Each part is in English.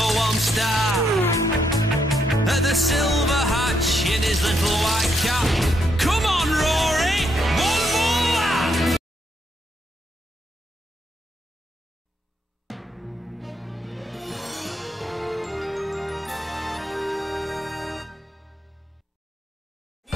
number one star at the Silver Hatch in his little white cap. Come on, Roary! One more lap! I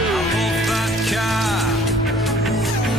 love that car,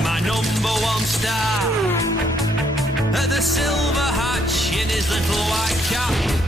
my number one star in his little white cap.